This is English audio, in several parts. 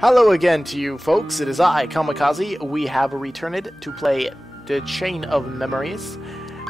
Hello again to you folks, it is I, KahMeh KahZeh. We have returned to play The Chain of Memories,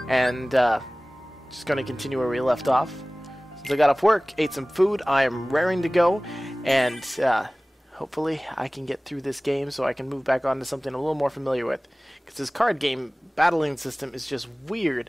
and uh, just going to continue where we left off. Since I got off work, ate some food, I am raring to go, and uh, hopefully I can get through this game so I can move back on to something a little more familiar with. Because this card game battling system is just weird.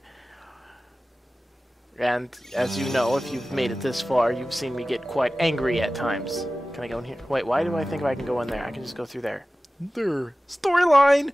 And as you know, if you've made it this far, you've seen me get quite angry at times. Can I go in here? Wait, why do I think I can go in there? I can just go through there. There. Storyline!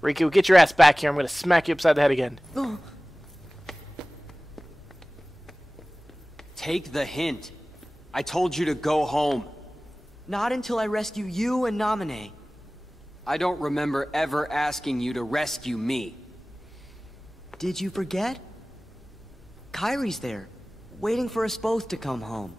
Riku, get your ass back here. I'm gonna smack you upside the head again. Take the hint. I told you to go home. Not until I rescue you and Namine. I don't remember ever asking you to rescue me. Did you forget? Kairi's there, waiting for us both to come home.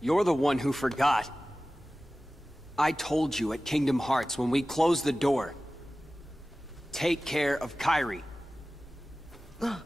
You're the one who forgot. I told you at Kingdom Hearts when we closed the door. Take care of Kairi.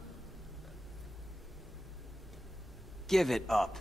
Give it up.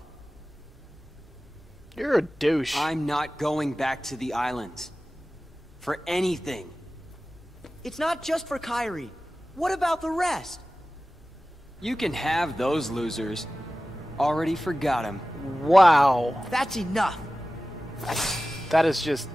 You're a douche. I'm not going back to the islands. For anything. It's not just for Kairi. What about the rest? You can have those losers. Already forgot him. Wow. That's enough. That is just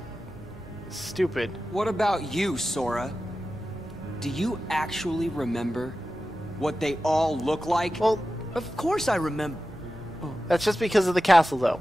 stupid. What about you, Sora? Do you actually remember what they all look like? Well, Of course I remember. that's just because of the castle, though.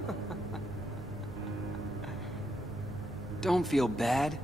Don't feel bad.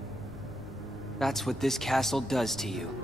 That's what this castle does to you.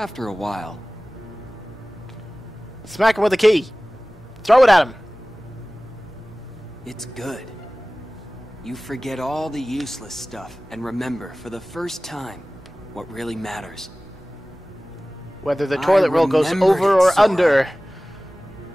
After a while. Smack him with a key. Throw it at him. It's good. You forget all the useless stuff and remember, for the first time, what really matters. Whether the toilet roll goes over or under.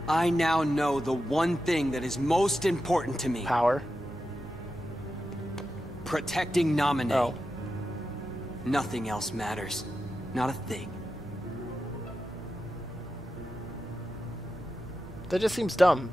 I now know the one thing that is most important to me. Power. Protecting Naminé. Oh. Nothing else matters. Not a thing. That just seems dumb.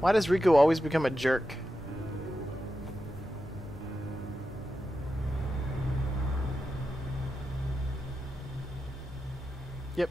Why does Riku always become a jerk? Yep.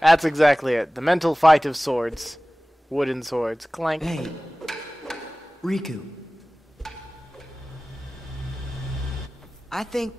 That's exactly it. The mental fight of swords. Wooden swords. Clank. Hey, Riku. I think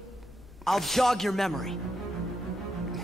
I'll jog your memory.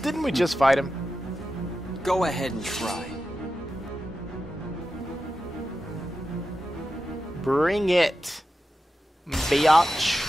Didn't we just fight him? Go ahead and try. Bring it. Biatch.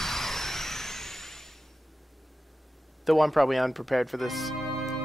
Though I'm probably unprepared for this,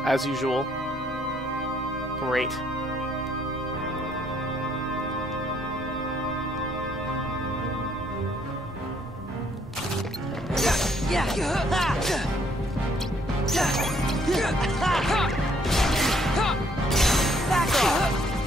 as usual. Great.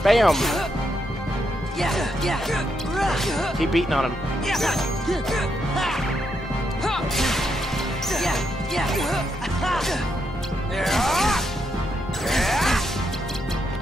Bam! Keep beating on him.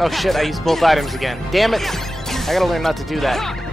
Oh shit, I used both items again. Damn it! I gotta learn not to do that.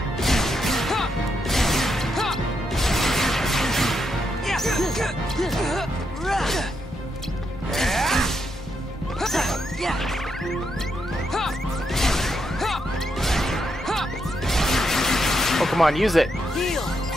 Come on, use it.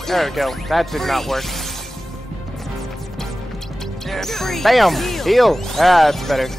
There we go. That did not work. Bam! Heal! Ah, that's better.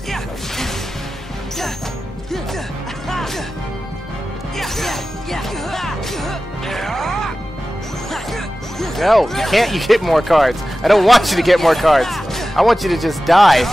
No, you can't. You get more cards. I don't want you to get more cards. I want you to just die.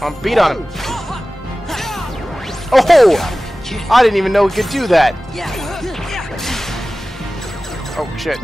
I'm beat on him. Oh! I didn't even know we could do that. Oh shit.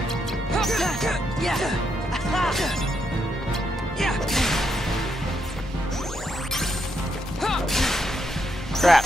Crap.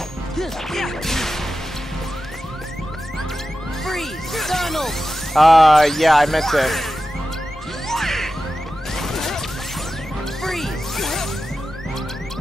Freeze! Donald! Uh, yeah, I meant to.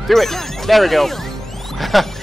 Do it. There we go.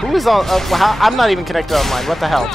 Who is on? Uh, how, I'm not even connected online. What the hell?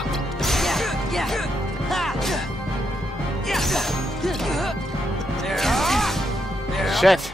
Shit.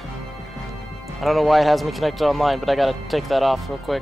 I don't know why it has me connected online, but I gotta take that off real quick.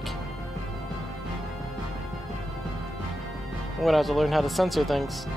I'm gonna have to learn how to censor things.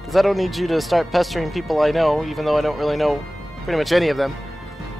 Because I don't need you to start pestering people I know, even though I don't really know pretty much any of them.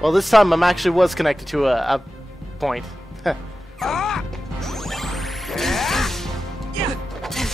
Well, this time I'm actually was connected to a, a point.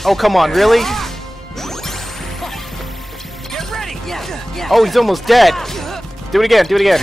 oh, come on, really? Oh, he's almost dead. Do it again, do it again.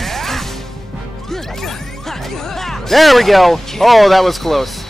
There we go. Oh, that was close.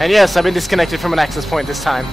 And yes, I've been disconnected from an access point this time.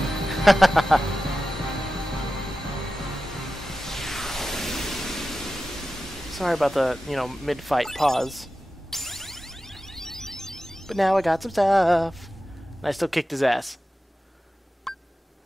Sorry about the, you know, mid-fight pause. But now I got some stuff. And I still kicked his ass.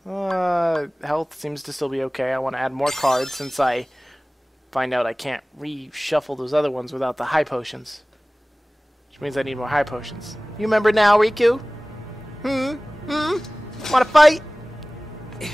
Uh, health seems to still be okay. I want to add more cards since I find out I can't reshuffle those other ones without the high potions. Which means I need more high potions. You remember now, Riku? Hmm? Hmm? Wanna fight? You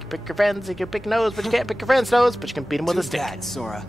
can pick your friends, you can pick nose, but you can't pick your friend's nose, but you can beat them with Too a stick. bad, Sora.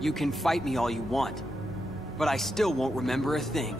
You can fight me all you want, but I still won't remember a thing.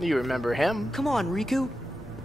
You remember him. Come on, Riku.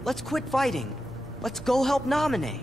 Let's quit fighting. Let's go help Namine.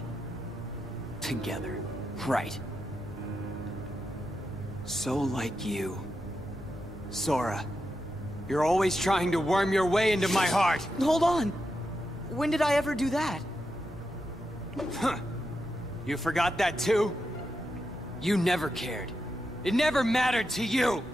Together. Right. So like you. Sora. You're always trying to worm your way into my heart. Hold on. When did I ever do that? Huh. You forgot that too? You never cared. It never mattered to you.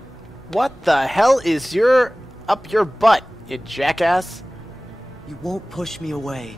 What the hell is your up your butt, you jackass? You won't push me away.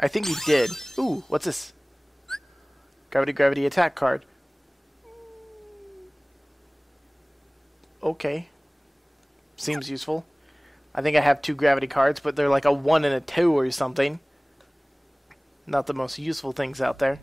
I think he did. Ooh, what's this? Gravity, gravity attack card. Okay. Seems useful. I think I have two gravity cards, but they're like a one and a two or something. Not the most useful things out there.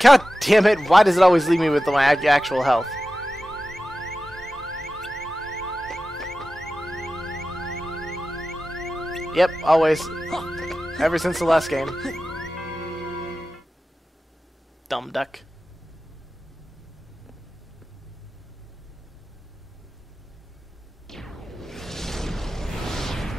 God damn it, why does it always leave me with my actual health? Yep, always. Ever since the last game. Dumb duck.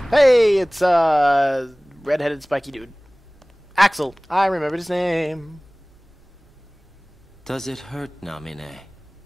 Hey, it's uh redheaded spiky dude. Axel. I remembered his name. Does it hurt, Namine?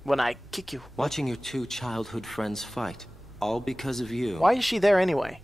When I kick you. Watching your two childhood friends fight, all because of you. Why is she there anyway?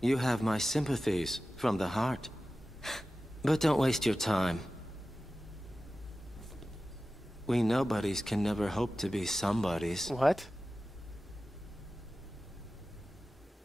You have my sympathies from the heart. But don't waste your time. We nobodies can never hope to be somebodies. What?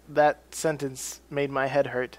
That sentence made my head hurt.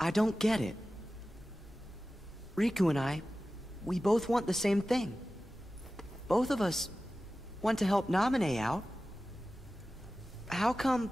I don't get it. Riku and I, we both want the same thing. Both of us want to help Namine out. How come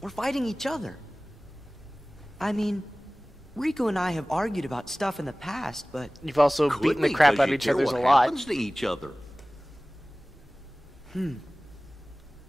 we're fighting each other? I mean, Riku and I have argued about stuff in the past, but You've also Could beaten the crap out of each care other's a lot. happens to each other. Hmm.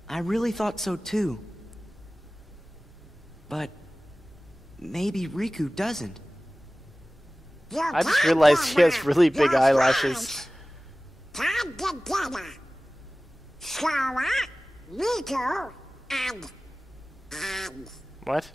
I really thought so too. But maybe Riku doesn't. I just realized he has really big eyelashes. Time together. Sora, Riku, and... and... What?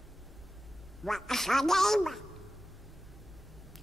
What's her name?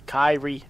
Kairi.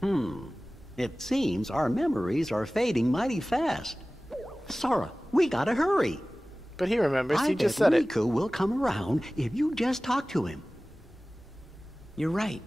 Hmm. It seems our memories are fading mighty fast. Sora, we gotta hurry. But he remembers, I he just bet said it. Riku will come around if you just talk to him. You're right.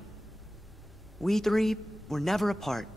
We three were never apart.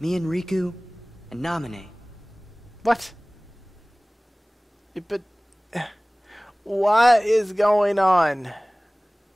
Me and Riku and Namine. What? But what is going on?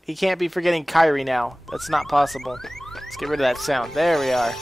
He can't be forgetting Kairi now. That's not possible. Let's get rid of that sound. There we are.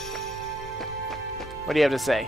What do you have to say?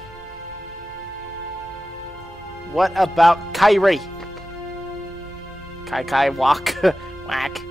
What about Kairi? Kai Kai walk. Whack.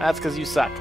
That's because you suck.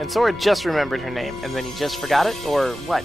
And Sora just remembered her name, and then he just forgot it, or what?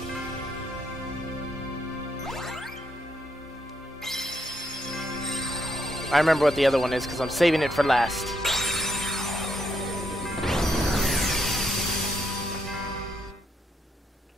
I remember what the other one is, because I'm saving it for last.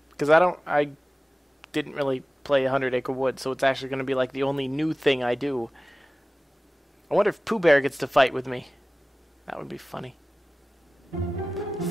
Because I don't, I didn't really play 100 Acre Wood, so it's actually going to be like the only new thing I do. I wonder if Pooh Bear gets to fight with me. That would be funny.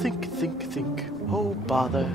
Think, think, think. Oh, bother.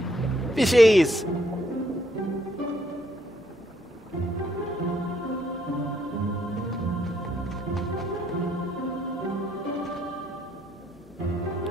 Fishies!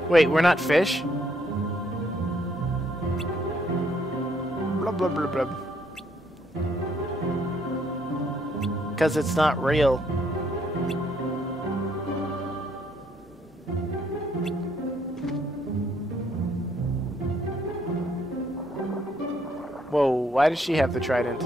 Wait, we're not fish? Blah, blah, blah, blah. Because it's not real. Whoa, why does she have the trident?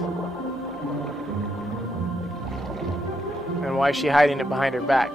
And why is she hiding it behind her back?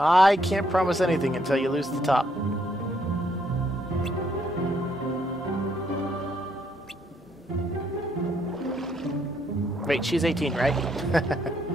I can't promise anything until you lose the top. Wait, she's 18, right?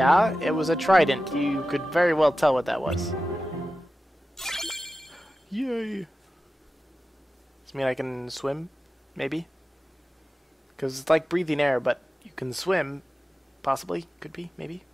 yeah, it was a trident. You could very well tell what that was. Yay. Does mean I can swim? Maybe? Because it's like breathing air, but you can swim. Possibly. Could be. Maybe.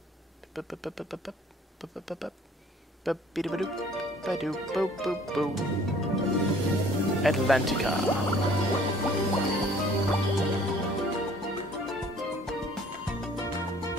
Atlantica.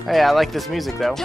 Hey, I like this music though.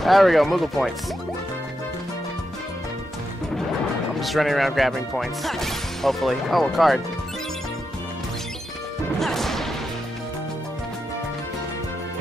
There we go, Moogle points. I'm just running around grabbing points. Hopefully. Oh, a card.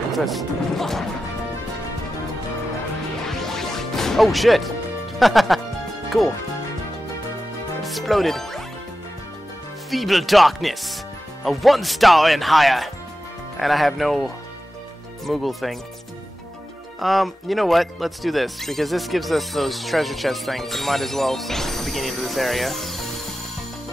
What's this? Oh shit! cool. Exploded. Feeble darkness. A one star and higher. And I have no Moogle thing. Um, you know what? Let's do this, because this gives us those treasure chest things, and might as well since the beginning of this area.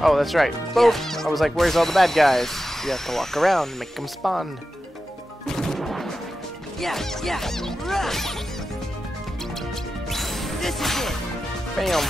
Oh, that's right. Boop! I was like, where's all the bad guys? You have to walk around and make them spawn. Yeah, yeah. This is it. Bam!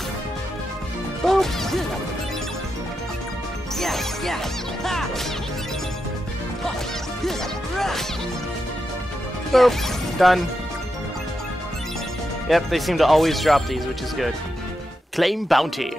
Boop! Yeah, yeah. Ha. Boop! Done. Yep, they seem to always drop these, which is good. Claim bounty.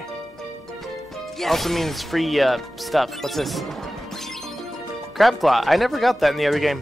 Yeah. Also means free uh, stuff. What's this? Crab Claw. I never got that in the other game.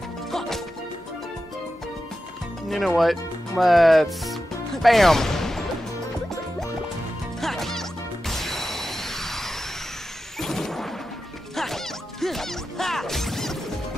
You know what? Let's... Bam!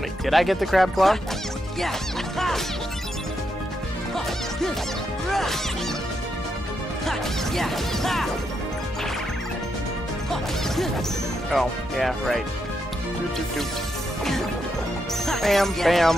Wait, did I get the Crab Claw? Yeah. Oh, yeah, right. Doop, doop, doop. Bam, bam,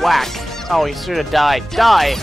whack. Oh, he should have died. Die!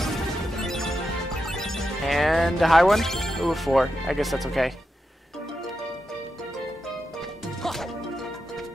And a high one? Ooh, four. I guess that's okay.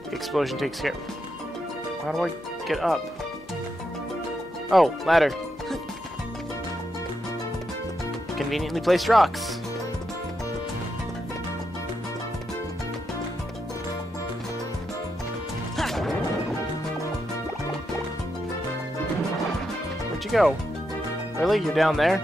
The explosion takes care. How do I get up? Oh, ladder. Conveniently placed rocks. You go? Really? You're down there?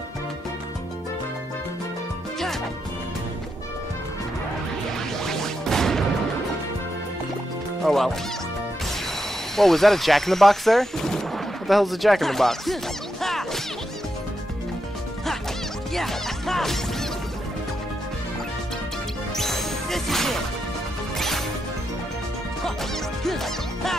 Oh well. Whoa, was that a Jack in the Box there? What the hell's a Jack in the Box?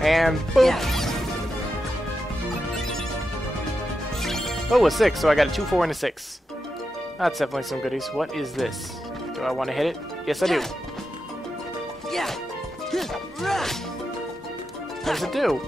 And boom. Oh, a six, so I got a two, four, and a six. That's definitely some goodies. What is this? Do I want to hit it? Yes, I do. Yeah. What does it do?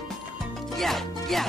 Yeah. Yeah.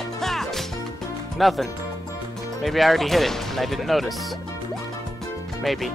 Nothing. Maybe I already hit it and I didn't notice. Maybe.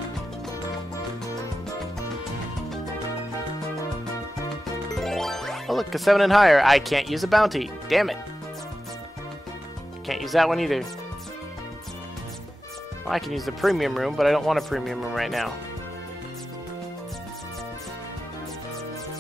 Oh look, a seven and higher. I can't use a bounty. Damn it. Can't use that one either. I can use the premium room, but I don't want a premium room right now.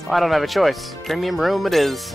I don't have a choice. Premium room it is.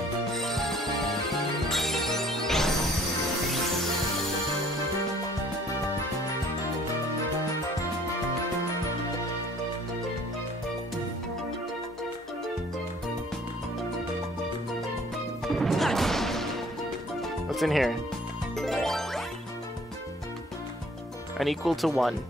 To one.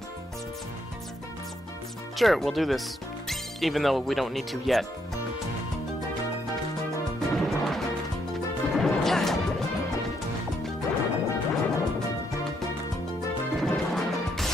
Sure, we'll do this. Even though we don't need to yet.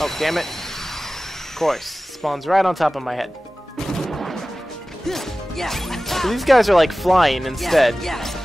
Oh, damn it. Of course. Spawns right on top of my head. So these guys are like flying instead. Yeah. yeah.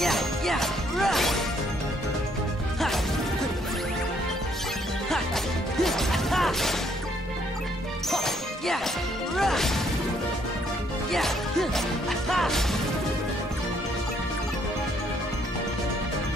Yeah. Yeah. Ha. Ha. Ha. Yeah. Yeah. Ha.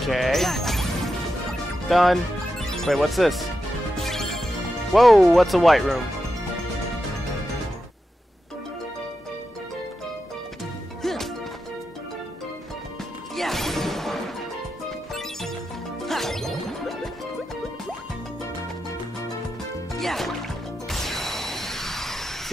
Okay. Done. Wait, what's this? Whoa, what's a white room?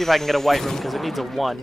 See if I can get a white room because it needs a one.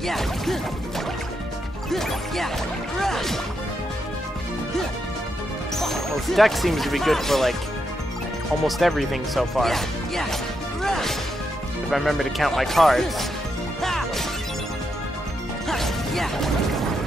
Yeah. Well, this deck seems to be good for like almost everything so far. If I remember to count my cards,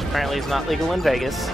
apparently it's not legal in Vegas.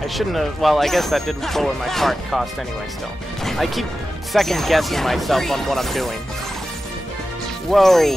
I shouldn't have. Well, I guess that didn't lower my card cost anyway. Still, I keep second guessing myself on what I'm doing. Whoa!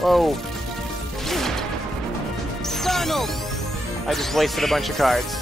Whoa! Donald. I just wasted a bunch of cards.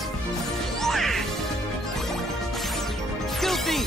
Goofy.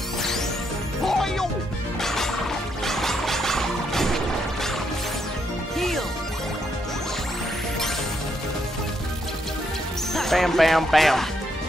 Heal. Bam, bam, bam.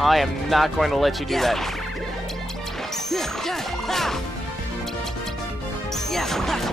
I am not going to let you do that. Yeah,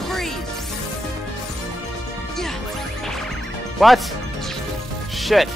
freeze. Yeah, What? Shit.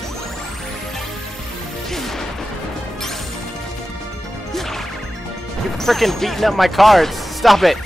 You're freaking beating up my cards. Stop it.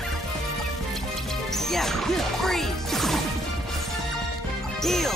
yeah, freeze. Heal.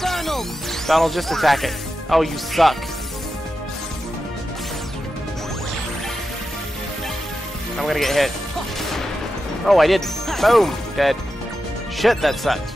Donald. Donald, just attack it. Oh, you suck. I'm gonna get hit. Oh, I didn't. Boom. Dead. Shit, that sucked.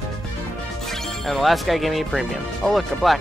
And the last guy gave me a premium. Oh, look, a black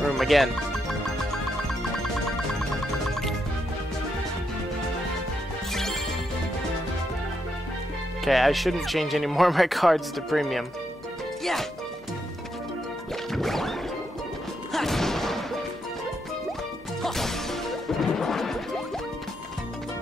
room again. Okay, I shouldn't change any more of my cards to premium. Yeah.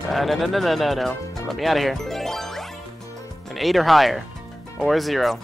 Uh, no, no, no, no, no, no. Let me out of here. An 8 or higher. Or a 0.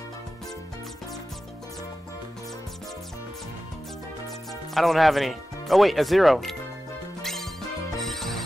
I don't have any. Oh, wait, a 0.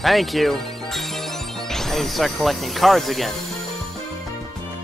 Thank you. I need to start collecting cards again.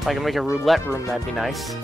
I can make a roulette room, that'd be nice.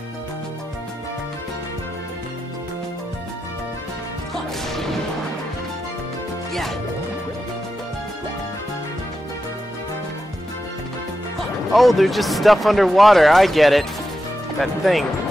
Oh, they're just stuff underwater. I get it. That thing.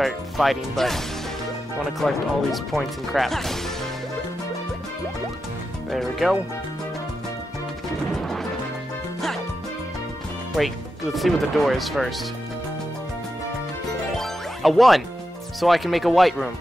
Start fighting, but I want to collect all these points and crap. There we go. Wait, let's see what the door is first. A 1! So I can make a white room.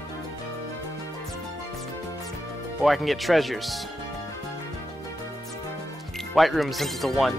Or I can get treasures. White room since it's a 1.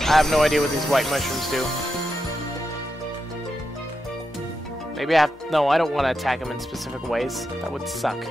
I have no idea what these white mushrooms do. Maybe I have... No, I don't want to attack them in specific ways. That would suck.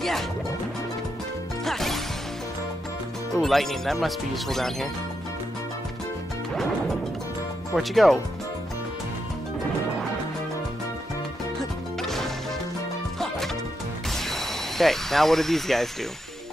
Yeah. Ooh, lightning. That must be useful down here. Where'd you go? Okay, now what do these guys do?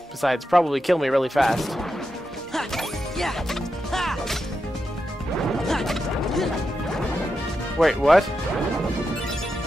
Besides, probably kill me really fast. Yeah. Wait, what?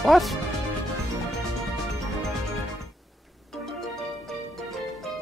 What?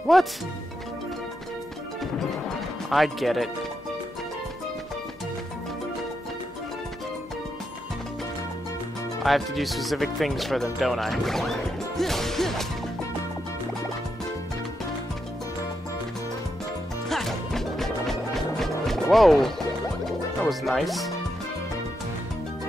What? I get it. I have to do specific things for them, don't I? Whoa! That was nice.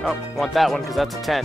Oh, want that one because that's a 10.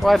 What?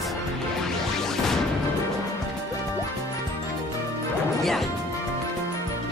Yeah.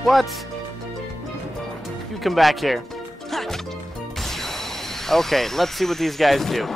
What? You come back here. Okay, let's see what these guys do.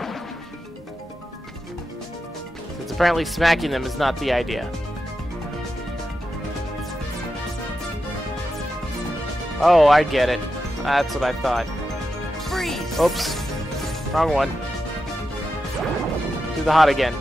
Apparently smacking them is not the idea. Oh, I get it. That's what I thought. Freeze. Oops. Wrong one. Do the hot again.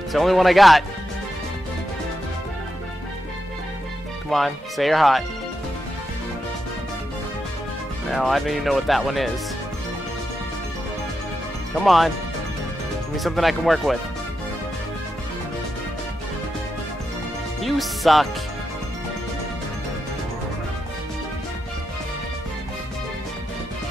It's the only one I got. Come on, say you're hot. No, I don't even know what that one is. Come on. Give me something I can work with. You suck.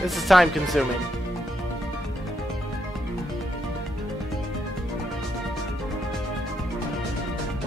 This is time consuming.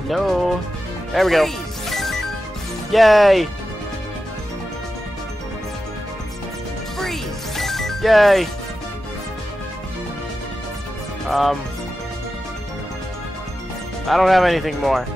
No. There we go. Yay! Yay! Um. I don't have anything more.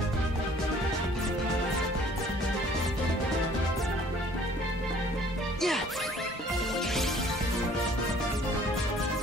Yeah.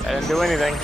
I didn't do anything.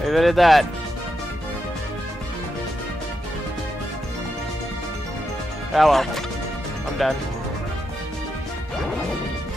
Maybe I did that. Oh well. I'm done.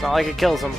It's not like it kills him.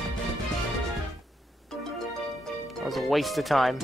That was a waste of time.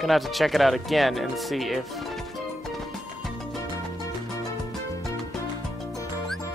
Gonna have to check it out again and see if...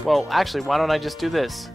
Well, actually, why don't I just do this?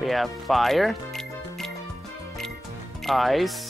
We have fire. Ice.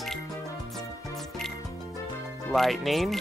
Lightning.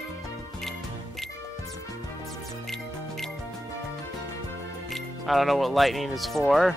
I don't know what lightning is for.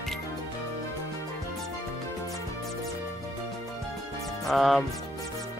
Um,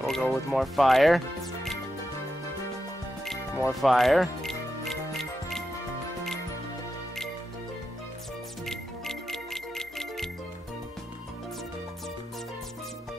we'll go with more fire. More fire.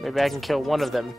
Maybe I can kill one of them.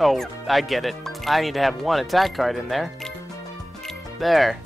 Oh, I get it. I need to have one attack card in there. There.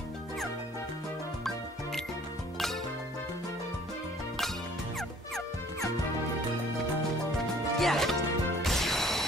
Yeah.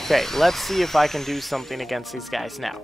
Okay, let's see if I can do something against these guys now.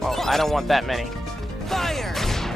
Oh, I don't want that many. Fire!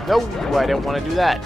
No, I don't want to do that.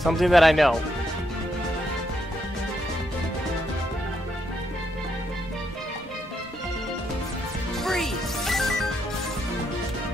Something that I know. Freeze!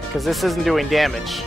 Because this isn't doing damage.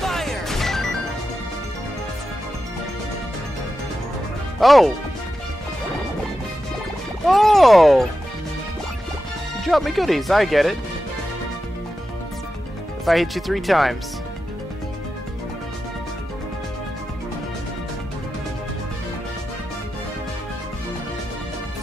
Fire! Oh! Oh! You dropped me goodies, I get it. If I hit you three times.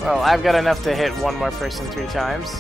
Well, I've got enough to hit one more person three times.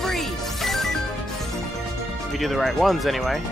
Freeze! If you do the right ones, anyway.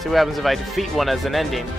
See what happens if I defeat one as an ending.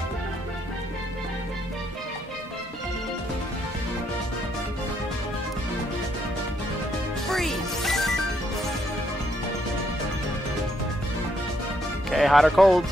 Hot or cold.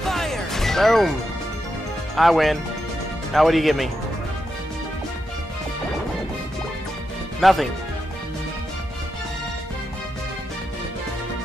Fire! Boom! I win. Now what do you give me? Nothing.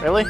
Really?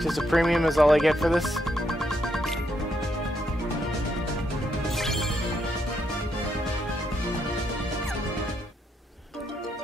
Just a premium is all I get for this?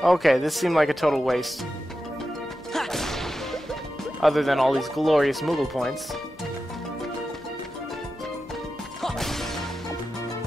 Okay, this seemed like a total waste. Other than all these glorious Moogle points.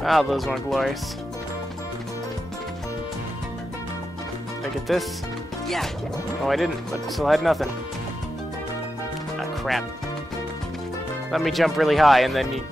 Ah, those weren't glorious. Did I get this? Yeah! No, I didn't, but still had nothing. Ah, crap. Let me jump really high, and then you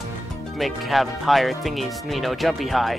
make have higher thingies, you know, jumpy high.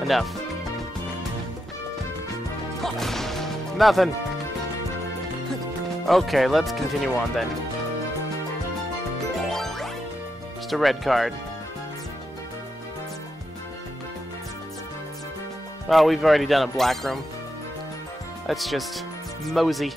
Enough. Nothing. Okay, let's continue on then. Just a red card. Well, we've already done a black room. Let's just mosey.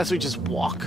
As we just walk.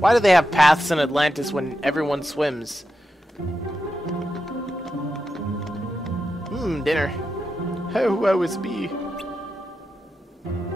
Why do they have paths in Atlantis when everyone swims? Hmm, dinner. Oh, woe is me.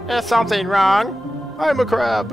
There's something wrong. I'm a crab.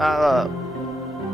Uh,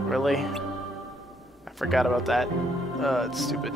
really? I forgot about that. Uh, it's stupid.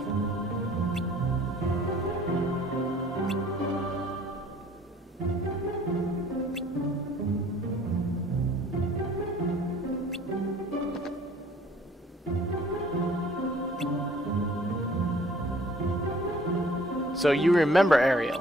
So you remember Ariel.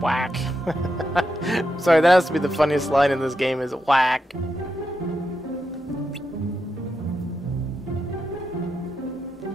Whack. Sorry, that has to be the funniest line in this game is whack.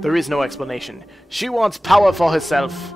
There is no explanation. She wants power for herself.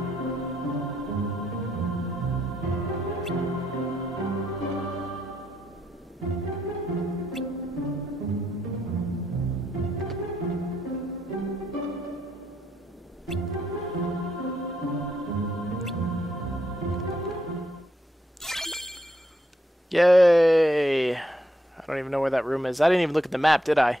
I didn't even look at the map, did I?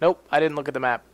Nope, I didn't look at the map.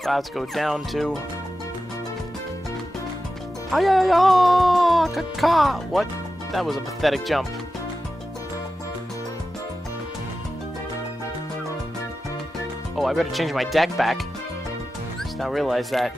Clouds go down to. What? That was a pathetic jump. I better change my deck back. Just now realize that.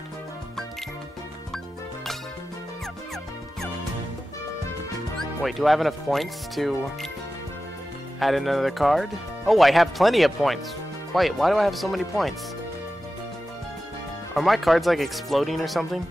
Wait, do I have enough points to add another card? Oh, I have plenty of points. Wait, why do I have so many points? Are my cards like exploding or something?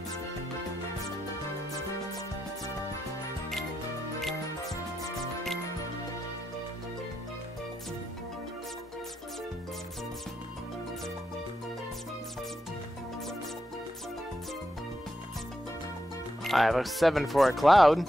I have a 7 for a cloud.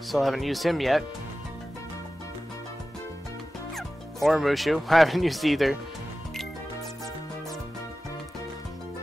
Still haven't used him yet. Or Mushu. I haven't used either.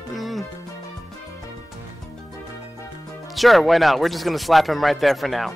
Hmm. Sure, why not? We're just gonna slap him right there for now.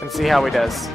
And see how he does.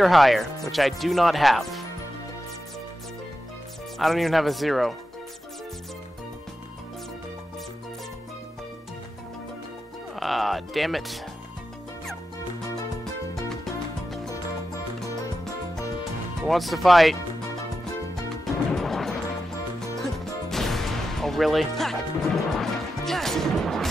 Or higher, which I do not have. I don't even have a 0. Ah, damn it. Who wants to fight? Oh, really?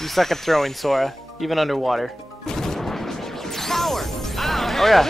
You suck at throwing, Sora. Even underwater. Oh, yeah.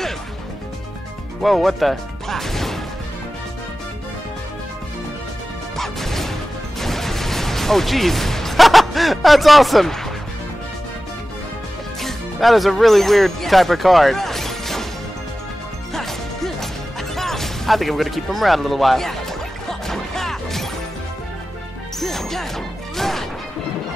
Whoa, what the? Oh, jeez. That's awesome. That is a really weird type of card. I think I'm going to keep him around a little while.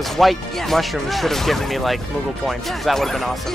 This white mushroom should have given me, like, Moogle points, 'cause that would have been awesome.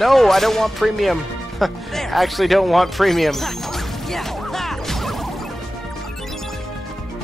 No, I don't want premium. I actually don't want premium.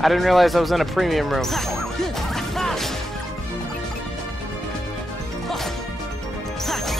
I didn't realize I was in a premium room.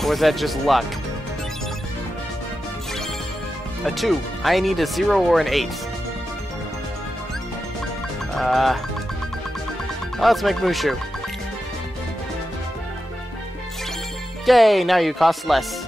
Or was that just luck? A 2. I need a 0 or an 8. Uh, let's make Mushu. Yay, now you cost less.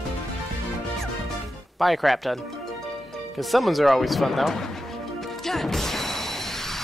Buy a crap ton. Because summons are always fun, though.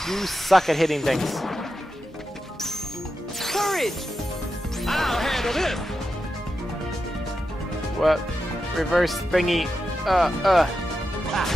You suck at hitting things. Courage! I'll handle this. What? Reverse thingy. Uh, uh. Ah.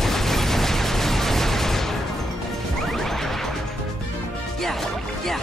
Yeah, yeah.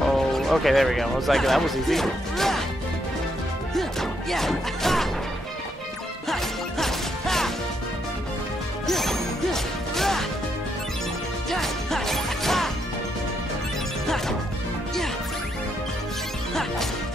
Oh, okay, there we go. I was like, that was easy.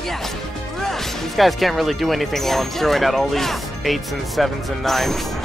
These guys can't really do anything while I'm throwing out all these 8s and 7s and 9s.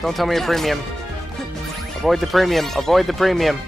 Don't tell me a premium. Avoid the premium. Avoid the premium.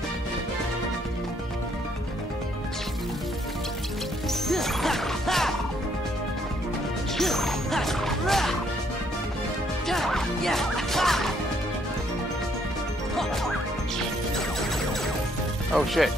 Oh shit.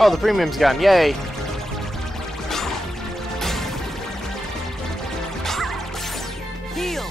Oh, the premium's gone. Yay. Heal!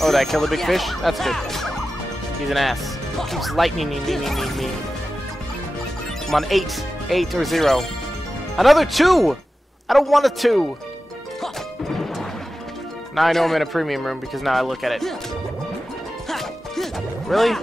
Oh, did I kill the big fish? That's good. He's an ass. Keeps lightning me, me, me, me, me. Come on, eight. Eight or zero. Another two! I don't want a two. Now I know I'm in a premium room because now I look at it. Really?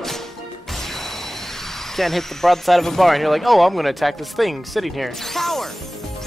Can't hit the broadside of a bar and you're like, oh, I'm gonna attack this thing sitting here. Power!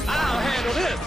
I'll handle this.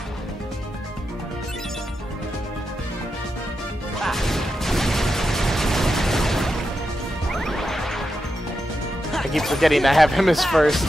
I keep forgetting I have him as first.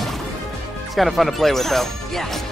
It's kind of fun to play with, though. Yeah!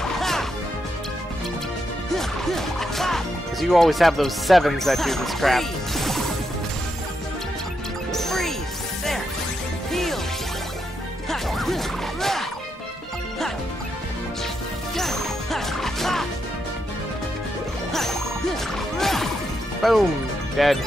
Because you always have those sevens that do this crap. Freeze! Freeze! There! Heal! Boom. Dead.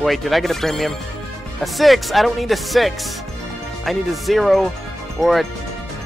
Wait, did I get a premium? A six! I don't need a six. I need a zero or a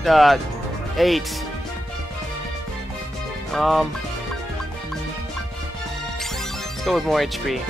uh, eight. Um, go with more HP.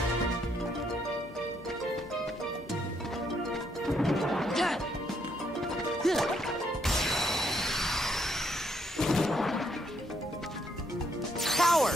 Power!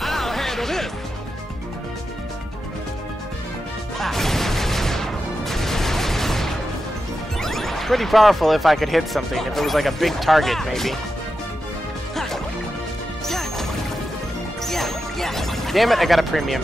I'll handle this. Pretty powerful if I could hit something. If it was like a big target, maybe. Damn it, I got a premium.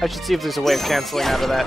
I should see if there's a way of canceling out of that.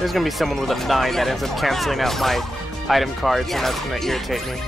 There's gonna be someone with a 9 that ends up canceling out my item cards, and that's gonna irritate me.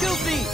Goofy!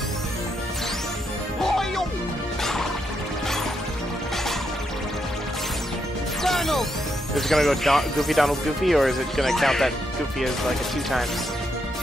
Donald! Is it gonna go Don Goofy Donald Goofy, or is it gonna count that Goofy as like a two times?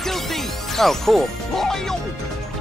Goofy! Oh, cool. Freeze!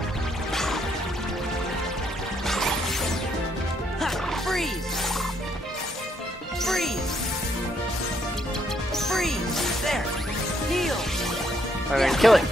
And then kill it.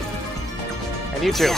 And you too.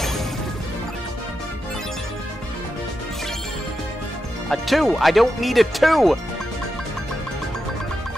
A two! I don't need a two!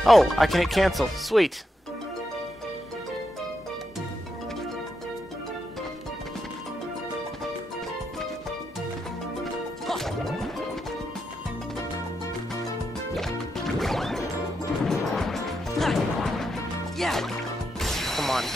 Oh, I can hit cancel. Sweet.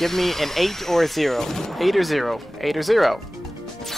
Give me an eight or a zero. Eight or zero. Eight or zero.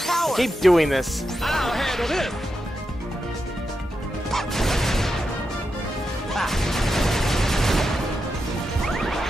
Power! Keep doing this. I'll handle this.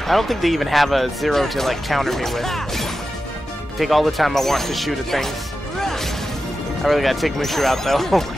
I don't think they even have a zero to like counter me with. Take all the time I want to shoot at things. I really gotta take Mushu out though.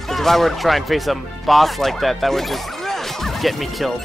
Because if I were to try and face a boss like that, that would just get me killed.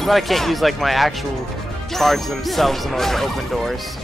But I can't use like my actual cards themselves in order to open doors.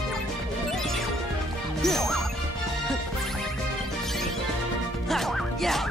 Yeah!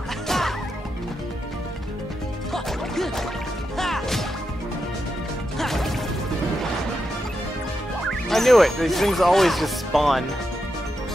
I knew it. These things always just spawn.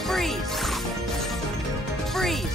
Freeze! Freeze!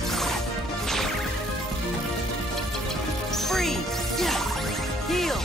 Freeze! Yeah! Heal!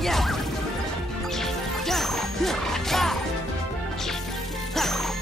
Yeah!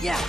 Yeah!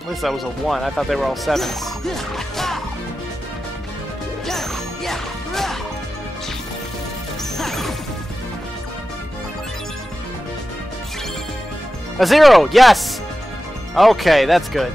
At least that was a one. I thought they were all sevens. A zero! Yes! Okay, that's good.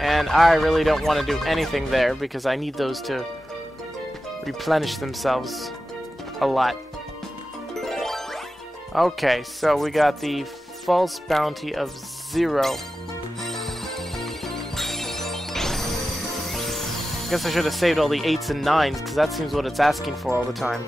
And I really don't want to do anything there because I need those to replenish themselves a lot. Okay, so we got the false bounty of zero. I Guess I should have saved all the eights and nines because that seems what it's asking for all the time.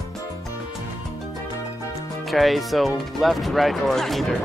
Okay, so left, right, or neither.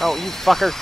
Oh, you fucker.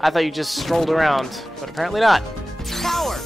I thought you just strolled around, but apparently not. Power!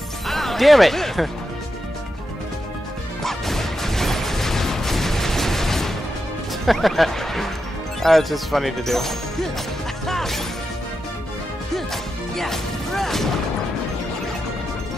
Damn it! Ah. That's just funny to do. Yeah!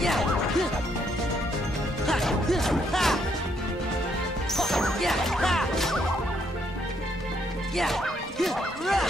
Yeah!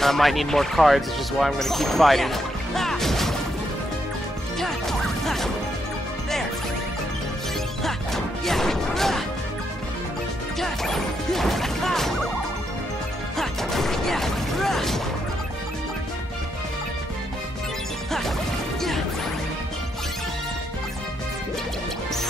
I might need more cards, which is why I'm going to keep fighting.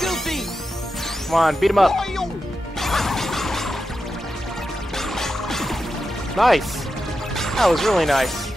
Goofy! Come on, beat him up. Nice. That was really nice.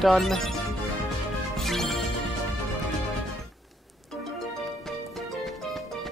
Done.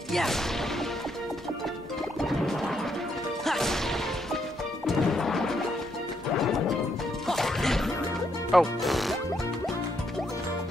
Yeah! Oh.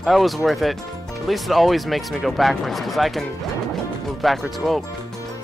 That was worth it. At least it always makes me go backwards, because I can backwards. Whoa.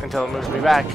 Until it moves me back.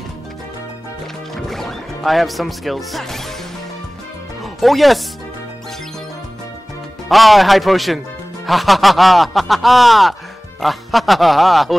I have some skills. Oh, yes! Ah, high potion! Ha ha ha ha ha ha ha ha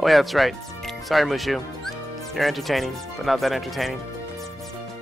Oh, yeah, that's right. Sorry, Mushu. You're entertaining, but not that entertaining.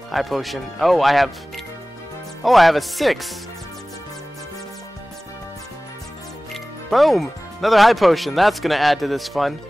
High potion. Oh, I have... Oh, I have a six! Boom! Another high potion. That's gonna add to this fun.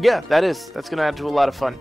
Yeah, that is. That's gonna add to a lot of fun.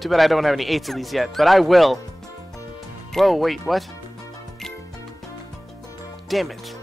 Too bad I don't have any eights of these yet, but I will. Whoa, wait, what? Damn it.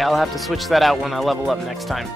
I'll have to switch that out when I level up next time.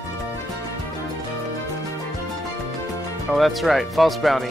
Oh, that's right. False bounty.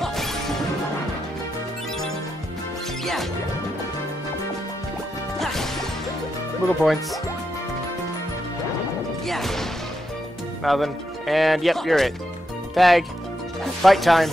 Yeah! Little points. Yeah! Nothing. And yep, you're it. Tag. Fight time.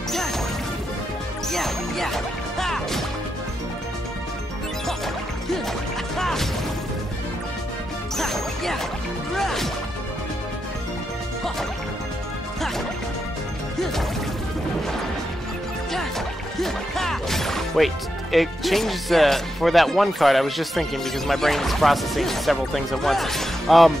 For that one card. I was just thinking because my brain is processing several things at once. Um,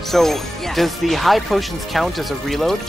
so does the high potions count as a reload?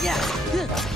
Yeah!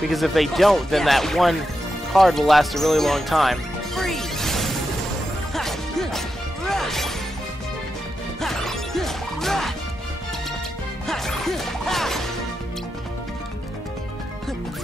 Because if they don't, then that one card will last a really long time.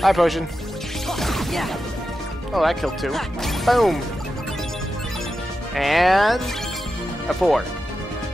High potion. Yeah! Oh, that killed two. Boom. And a four.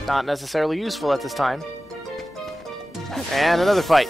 Not necessarily useful at this time. And another fight.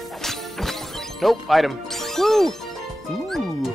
Nope, item. Woo! Ooh.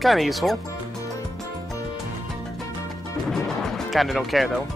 Kinda useful. Kinda don't care though.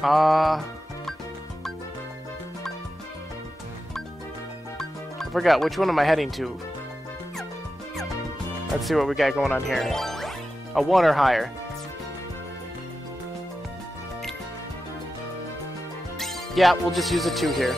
Uh... forgot, which one am I heading to? Let's see what we got going on here. A one or higher. Yeah, we'll just use a two here.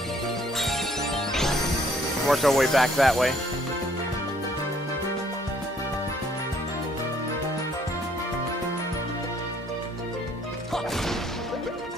Work our way back that way.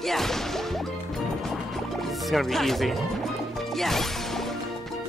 Yeah, This is gonna be easy. yeah,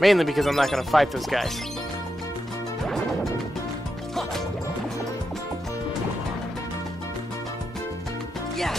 Mainly because I'm not gonna fight those guys. yeah.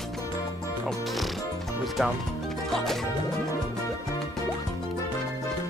Oh, pfft, was dumb.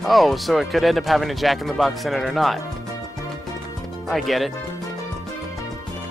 Oh, so it could end up having a Jack in the Box in it or not. I get it.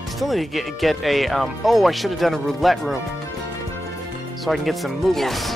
Still need to get, get a, um, oh, I should have done a roulette room. So I can get some moogles.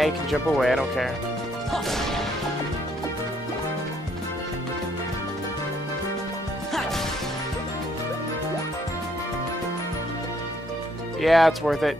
Hey, you can jump away, I don't care. Yeah, it's worth it.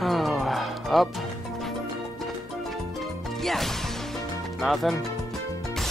Oh, up. Yeah. Nothing.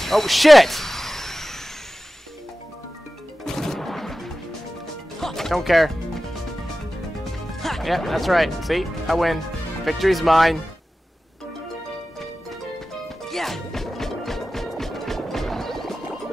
Oh, shit! Don't care. Yeah, that's right. See? I win. Victory's mine. Yeah.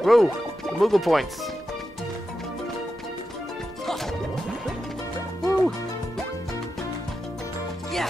Woo! Moogle points. Woo! Yeah.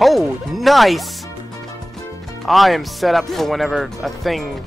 Oh, nice! I am set up for whenever a thing,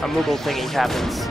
a Moogle thingy happens.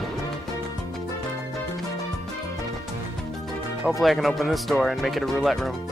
Hopefully I can open this door and make it a roulette room.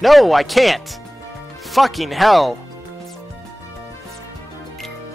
No, I can't! Fucking hell!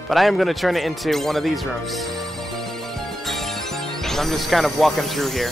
But I am going to turn it into one of these rooms. I'm just kind of walking through here.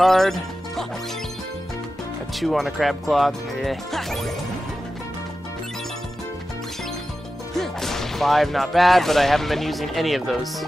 Card. A two on a crab claw. Eh. Five, not bad, but I haven't been using any of those.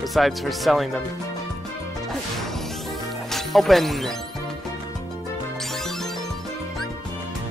Besides for selling them. Open!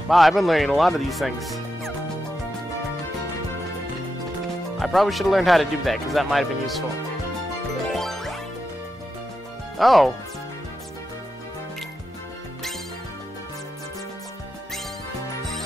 Wow, I've been learning a lot of these things. I probably should have learned how to do that, because that might have been useful. Oh.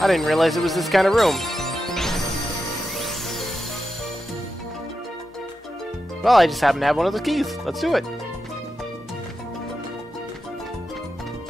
I didn't realize it was this kind of room. Well, I just happen to have one of the keys. Let's do it.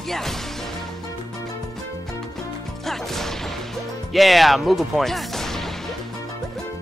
Yeah. Yeah, Moogle points.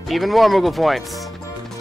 Even more Moogle points.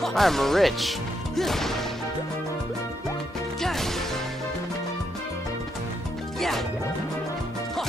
I'm rich.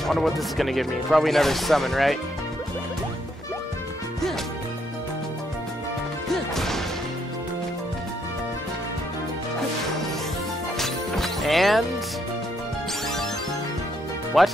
Wonder what this is gonna give me. Probably another summon, right? And what?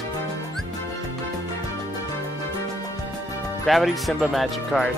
Gravity Simba magic card.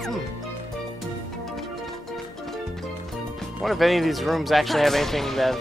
Hmm. Wonder if any of these rooms actually have anything that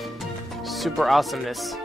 super awesomeness.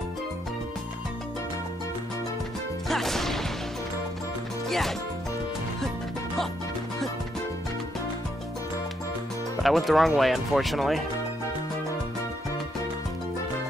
Went the wrong way, unfortunately.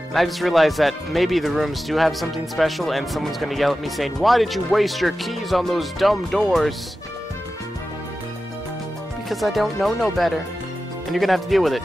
And I just realized that maybe the rooms do have something special, and someone's gonna yell at me saying, Why did you waste your keys on those dumb doors? Because I don't know no better. And you're gonna have to deal with it.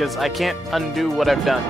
because I can't undo what I've done.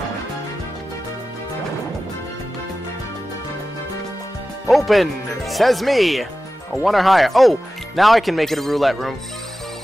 Open! Says me! A one or higher. Oh! Now I can make it a roulette room.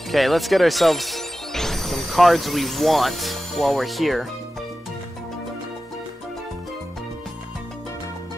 Okay, let's get ourselves some cards we want while we're here.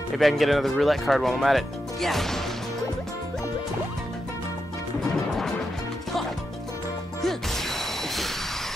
Maybe I can get another roulette card while I'm at it. Yeah.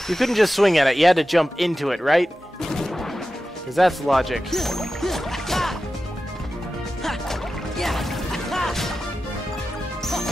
You couldn't just swing at it, you had to jump into it, right? Because that's logic.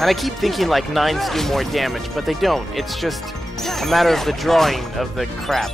And I keep thinking like nines do more damage, but they don't. It's just a matter of the drawing of the crap.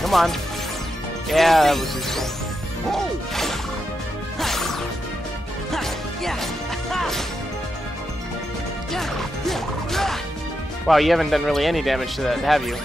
Come on. Yeah, that was. Wow, you haven't done really any damage to that, have you?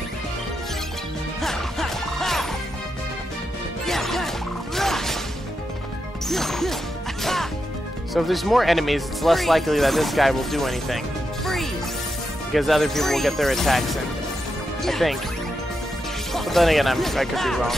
So if there's more enemies, it's less likely that this guy will do anything. Freeze! Because other people will get their attacks in. I think. But then again, I'm, I could be wrong.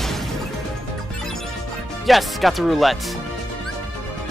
Yes! Got the roulette.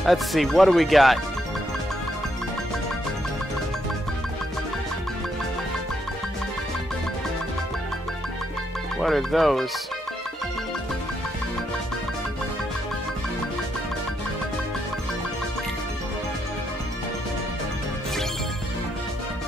Let's see, what do we got? What are those?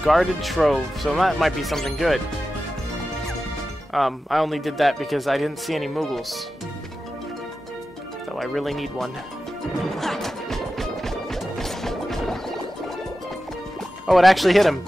Guarded Trove, so that might be something good. Um, I only did that because I didn't see any Moogles. Though I really need one. Oh, it actually hit him.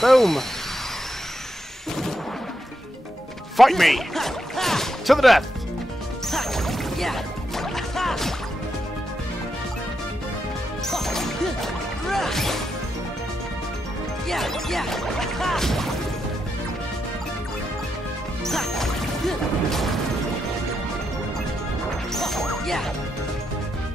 Boom! Fight me! To the death!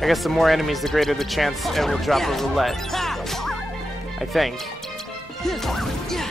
I guess the more enemies, the greater the chance it will drop a roulette. I think.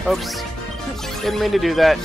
Oops. Didn't mean to do that.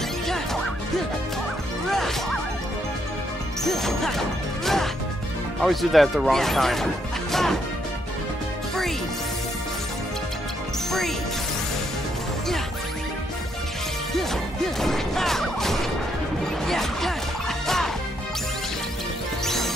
Always do that at the wrong time. Freeze! Freeze!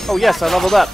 Oh yes, I leveled up.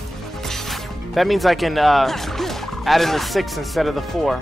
That means I can uh, add in the six instead of the four.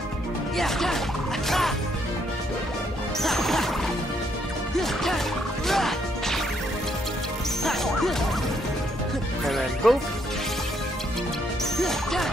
And then boop.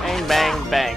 Bang, bang, bang.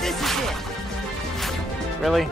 This is it! Really?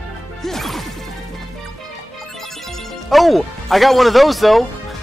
Oh! I got one of those though!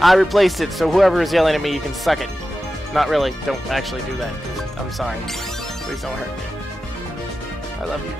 I replaced it, so whoever is yelling at me, you can suck it. Not really. Don't actually do that. I'm sorry. Please don't hurt me. I love you.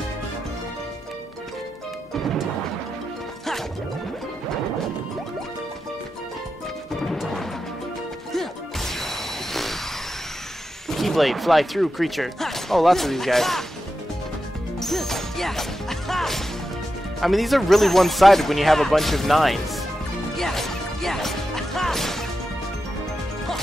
Keyblade, fly through creature. Oh, lots of these guys. I mean, these are really one-sided when you have a bunch of nines.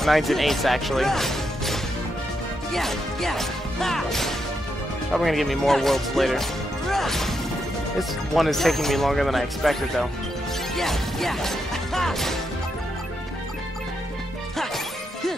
Nines and eights, actually. Probably gonna give me more worlds later. This one is taking me longer than I expected, though.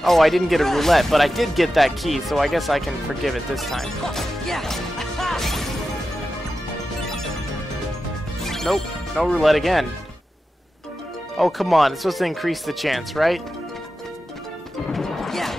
Oh, I didn't get a roulette, but I did get that key, so I guess I can forgive it this time. Nope, no roulette again. Oh, come on, it's supposed to increase the chance, right? Yeah.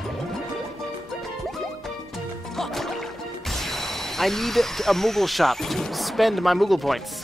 I need a, a Moogle shop to spend my Moogle points.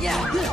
Freeze!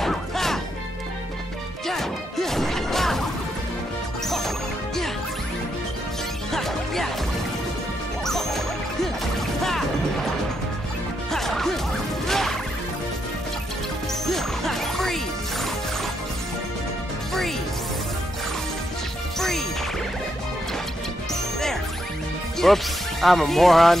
Whoops, I'm a moron.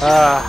Uh,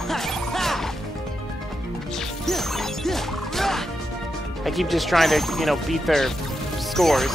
I keep just trying to, you know, beat their scores.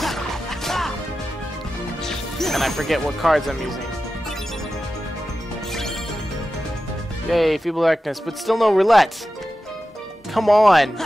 And I forget what cards I'm using. Yay, Feeble Darkness, but still no roulette. Come on.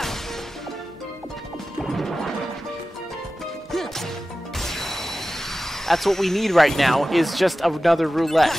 That's what we need right now, is just another roulette.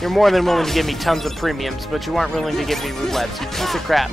You're more than willing to give me tons of premiums, but you aren't willing to give me roulettes, you piece of crap.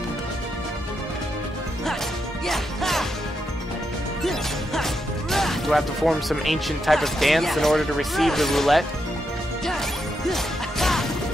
Do I have to form some ancient type of dance in order to receive the roulette?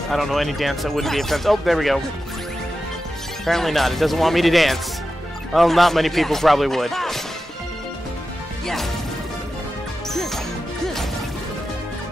I don't know any dance that wouldn't be offensive. Oh, there we go. Apparently not. It doesn't want me to dance. Well, not many people probably would.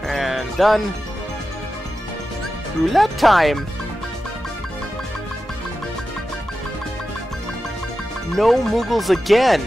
And done. Roulette time! No Moogles again!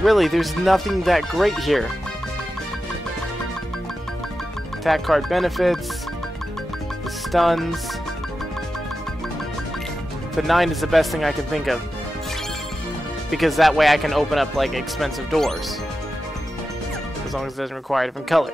Really, there's nothing that great here. Attack card benefits, the stuns. The 9 is the best thing I can think of because that way I can open up like expensive doors. As long as it doesn't require a different color.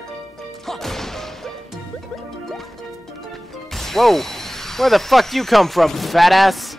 Whoa! Where the fuck you come from, fat ass?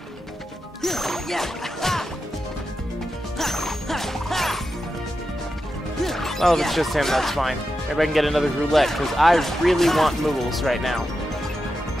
Well, if it's just him, that's fine. Maybe I can get another roulette, because I really want Moogles right now.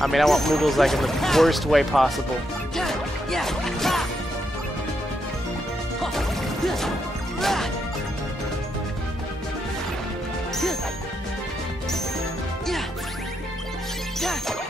I mean, I want Moogles like in the worst way possible.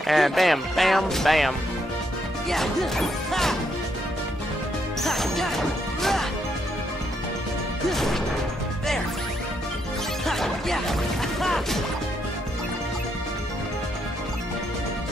And bam, bam, bam.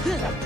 There!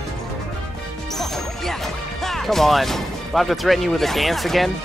Come on. Do I have to threaten you with a dance again?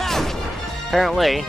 Apparently.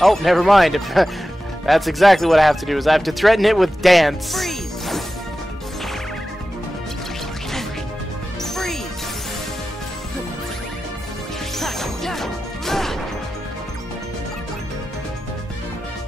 Oh, never mind. That's exactly what I have to do, is I have to threaten it with dance. Freeze! Freeze!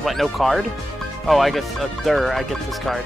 What, no card? Oh, I guess, uh, there, I get this card.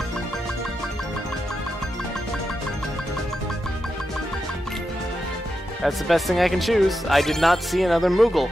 That's the best thing I can choose. I did not see another Moogle.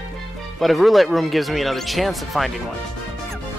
But a roulette room gives me another chance at finding one.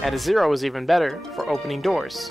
And a zero is even better for opening doors.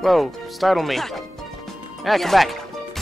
Whoa, startle me. Yeah, come back.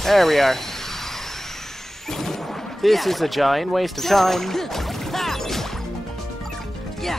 There we are. This is a giant waste of time. Yeah.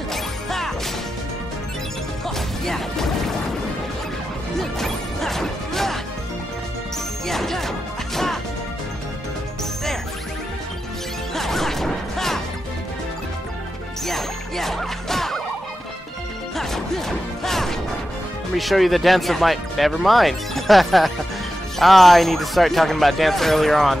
Let me show you the dance of my... Never mind. ah, I need to start talking about dance earlier on.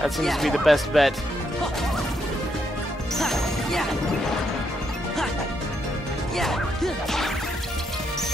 That seems to be the best bet. Yeah. Yeah.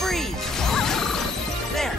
Freeze! There!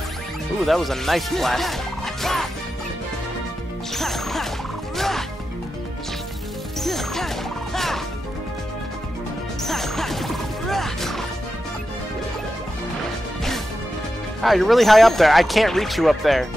Ooh, that was a nice blast. Ah, you're really high up there. I can't reach you up there.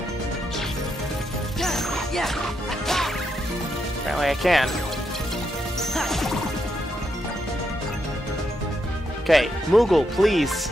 Apparently I can. Okay, Moogle, please.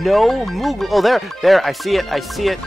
No Moogle. Oh, there, there. I see it. I see it.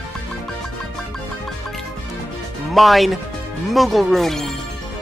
Mine. Moogle room,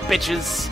bitches.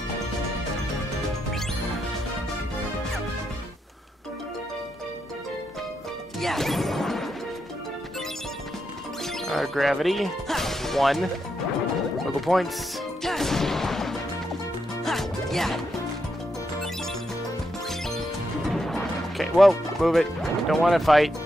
Yeah. Uh, gravity. One. Moogle points. Yeah. Okay, whoa, move it. Don't want to fight.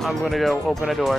I'm gonna go open a door.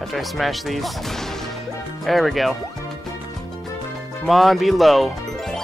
After I smash these. There we go. Come on, be low.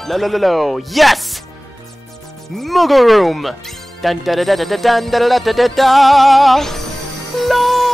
Low, low, low, low. Yes! Moogle room! Dun da da da da da dun da da da da da La!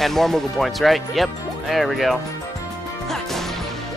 And more Moogle points, right? Yep. There we go.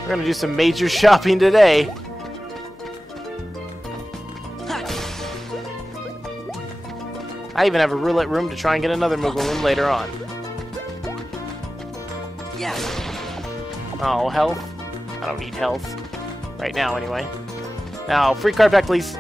We're gonna do some major shopping today. I even have a roulette room to try and get another Moogle room later on. Yeah. Oh, health? I don't need health. Right now, anyway. Now, free card back, please.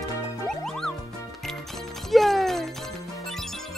Yay!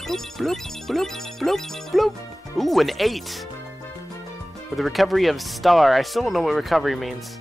Bloop, bloop, bloop, bloop, bloop. Ooh, an 8. With the recovery of star. I still don't know what recovery means.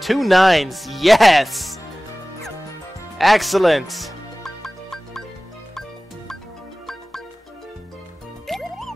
Two nines. Yes! Excellent.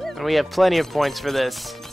And we have plenty of points for this.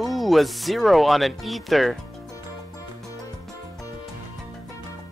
Ooh, a zero on an ether.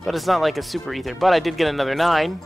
But it's not like a super ether. But I did get another nine.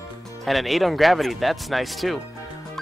And an eight on gravity. That's nice too.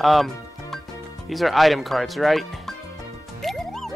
Um, these are item cards, right?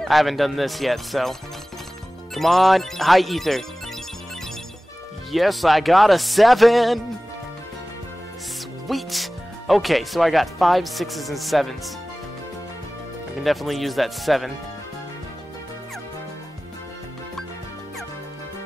I haven't done this yet, so... Come on, high ether. Yes, I got a seven. Sweet. Okay, so I got five, sixes, and sevens. I can definitely use that seven.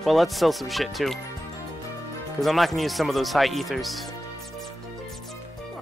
Well, let's sell some shit too. Because I'm not going to use some of those high ethers.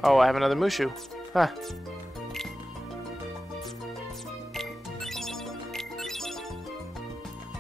Oh, I have another Mushu. Huh.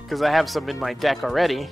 Because I have some in my deck already.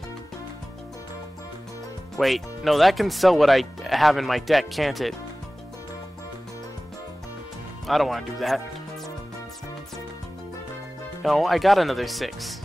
Wait, no, that can sell what I have in my deck, can't it? I don't want to do that. No, I got another six.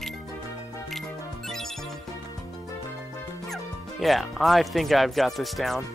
Yeah, I think I've got this down.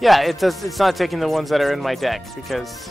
Yeah, it does. It's not taking the ones that are in my deck because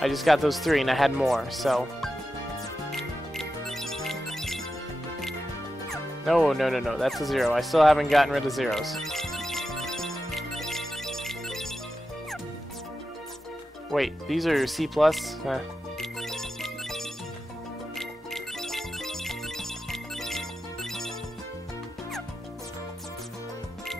I just got those three and I had more. So no, no, no, no. That's a zero. I still haven't gotten rid of zeros. Wait, these are C plus. Huh.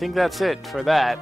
Think that's it for that.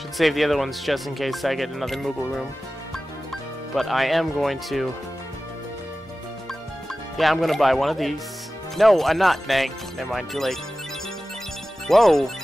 Should save the other ones just in case I get another Moogle room. But I am going to... Yeah, I'm to buy one of these. No, I'm not. Dang. Never mind, too late. Whoa!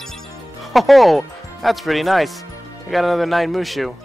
Oh, that's pretty nice. I got another 9 Mushu.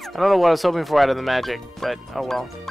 I don't know what I was hoping for out of the magic, but oh well.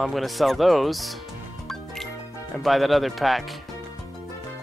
I'm gonna sell those and buy that other pack.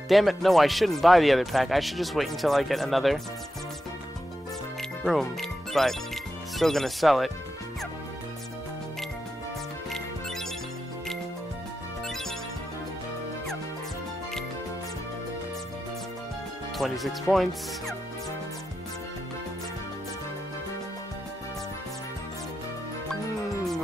Damn it, no, I shouldn't buy the other pack. I should just wait until I get another room, but still gonna sell it. Twenty-six points.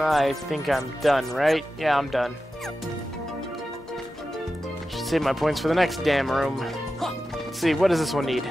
I think I'm done, right? Yeah, I'm done. Should save my points for the next damn room. see, what does this one need?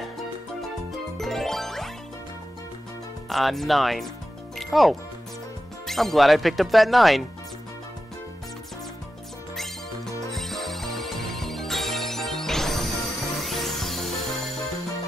Uh, nine. Oh. I'm glad I picked up that nine.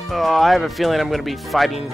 Oh, I have a feeling I'm going to be fighting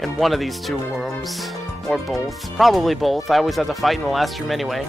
in one of these two rooms. Or both. Probably both. I always have to fight in the last room anyway.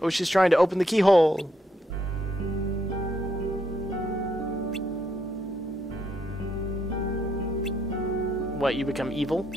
Oh, she's trying to open the keyhole. What, you become evil?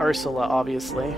Ursula, obviously.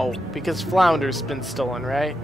Oh, because Flounder's been stolen, right?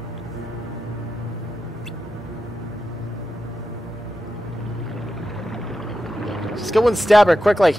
Just go and stab her, quickly!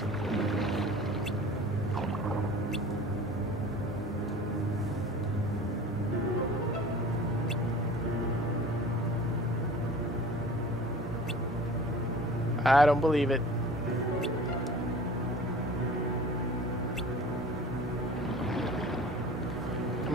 I don't believe it.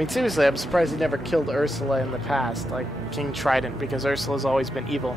Mean, seriously, I'm surprised he never killed Ursula in the past, like King Triton, because Ursula's always been evil.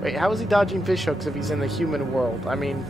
Wait, how is he dodging fishhooks if he's in the human world? I mean,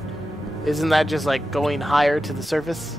isn't that just like going higher to the surface?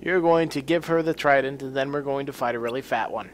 You're going to give her the trident, and then we're going to fight a really fat one.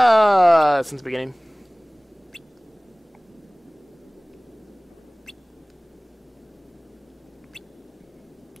Ah, since the beginning.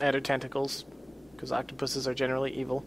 And her tentacles, because octopuses are generally evil.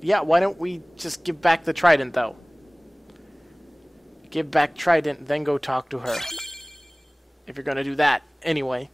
Yeah, why don't we just give back the trident, though? Give back Trident, then go talk to her. If you're gonna do that, anyway.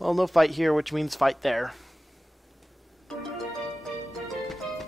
Well, no fight here, which means fight there.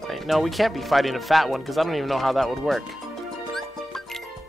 Wait, no, we can't be fighting a fat one, because I don't even know how that would work.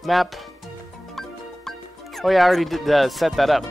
Map. Oh yeah, I already did uh, set that up.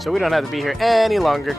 So we don't have to be here any longer.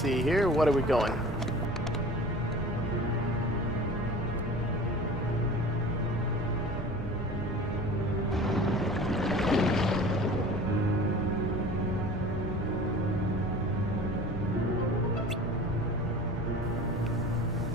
See here. What are we going?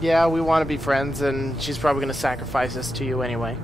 Yeah, we want to be friends, and she's probably going to sacrifice us to you anyway.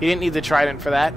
You didn't need the trident for that?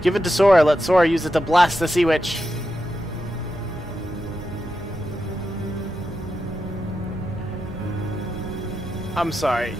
Give it to Sora. Let Sora use it to blast the Sea Witch. I'm sorry.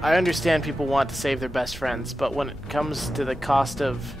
I understand people want to save their best friends, but when it comes to the cost of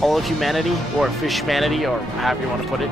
all of humanity, or fishmanity, or however you want to put it,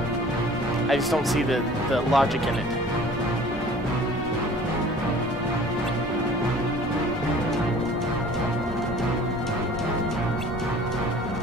I just don't see the, the logic in it.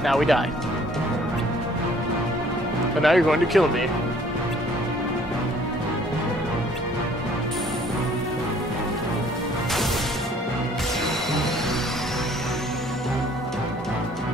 Now we die. But now you're going to kill me.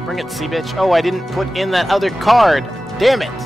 Bring it, sea bitch. Oh, I didn't put in that other card. Damn it.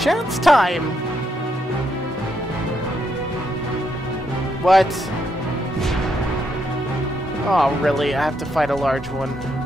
Chance time. What? Oh, really? I have to fight a large one.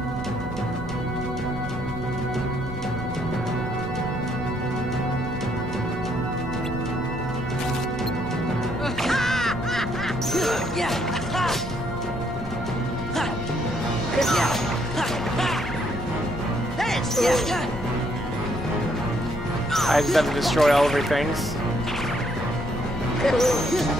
Destroy all of her things.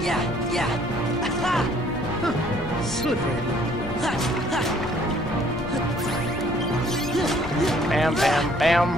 Yeah, yeah. Slippery. Bam, bam, bam.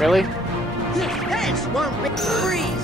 Really? Won't!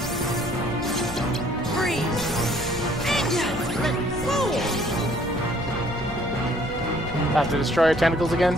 Have to destroy her tentacles again?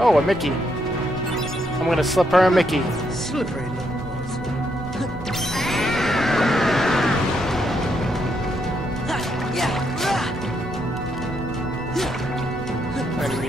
Oh, a Mickey. I'm gonna slip her a Mickey. Slippery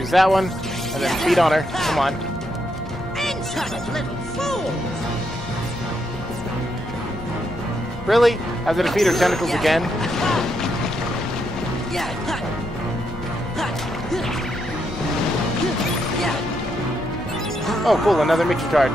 use that one, and then feed on her. Come on. And such little fools. Really? I have to defeat her tentacles again? Oh, cool, another Mickey card.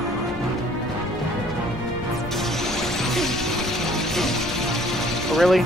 Oh, really?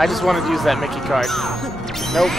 I just wanted to use that Mickey card. Nope.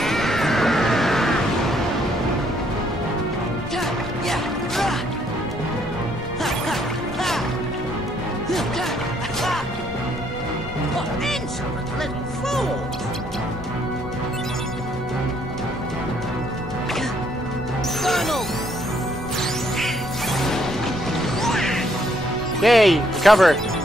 Yay! Recover!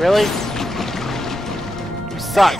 Really? You suck.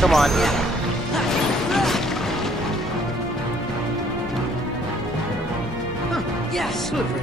Come on. Yeah. Slippery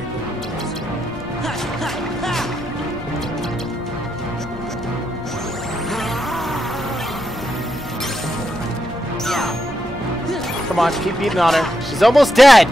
Come on, keep beating on her. She's almost dead!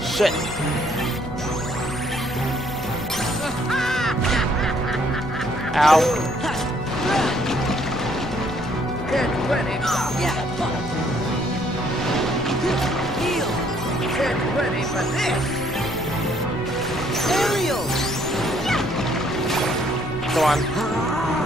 Shit. Ow. Come on.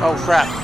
Oh, crap.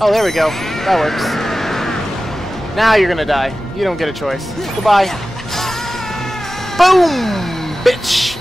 Oh, there we go. That works. Now you're gonna die. You don't get a choice. Goodbye. Boom! Bitch!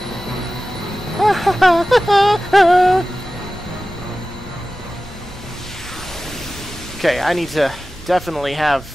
okay, I need to definitely have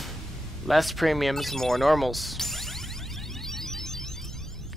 less premiums, more normals.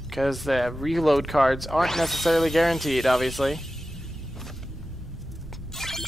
Because the reload cards aren't necessarily guaranteed, obviously.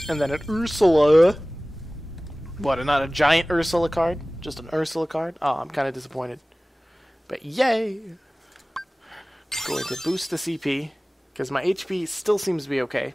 And then an Ursula. What, not a giant Ursula card? Just an Ursula card? Oh, I'm kind of disappointed. But yay! Going to boost the CP. Because my HP still seems to be okay.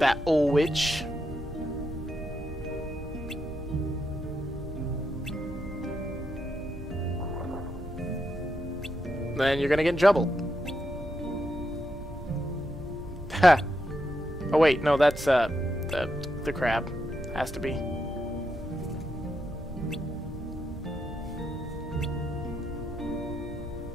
That old witch. Then you're gonna get in trouble. Ha! oh wait, no, that's uh the the crab. Has to be.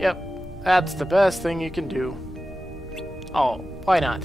Yep, that's the best thing you can do. Oh, why not?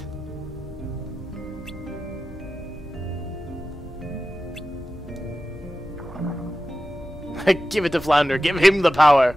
Give it to Flounder. Give him the power.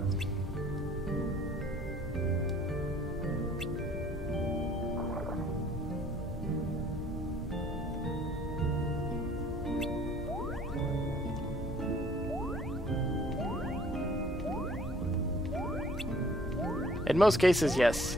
In most cases, yes.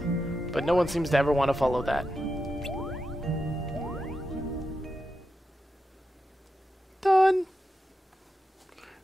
But no one seems to ever want to follow that.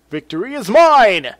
Victory is mine!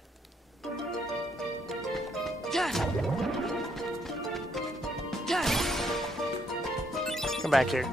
Come back here.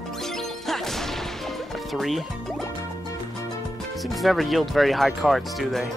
A three. Things never yield very high cards, do they?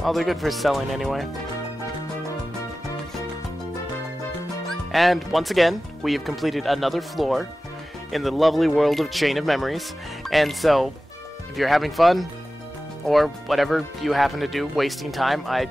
Oh, they're good for selling anyway. And once again, we have completed another floor in the lovely world of Chain of Memories. And so, if you're having fun, or whatever you happen to do, wasting time, I,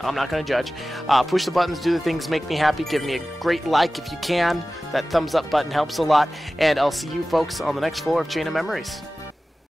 I'm not going to judge. Uh, push the buttons, do the things make me happy. Give me a great like if you can. That thumbs up button helps a lot. And I'll see you folks on the next floor of Chain of Memories.